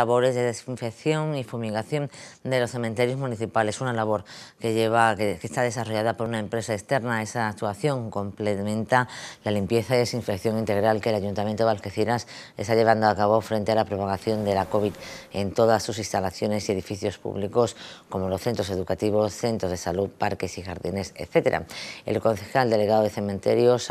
labores de desinfección y fumigación de los cementerios municipales, una labor que lleva que, está desarrollada por una empresa externa. Esa actuación complementa la limpieza y desinfección integral que el Ayuntamiento de Algeciras está llevando a cabo frente a la propagación de la COVID en todas sus instalaciones y edificios públicos, como los centros educativos, centros de salud, parques y jardines, etc. El concejal delegado de cementerios,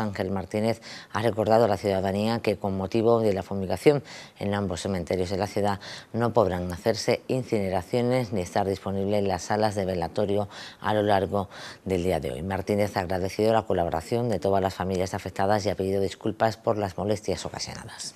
Ángel Martínez, ha recordado a la ciudadanía que con motivo de la fumigación en ambos cementerios de la ciudad no podrán hacerse incineraciones ni estar disponibles las salas de velatorio a lo largo del día de hoy. Martínez ha agradecido la colaboración de todas las familias afectadas y ha pedido disculpas por las molestias ocasionadas.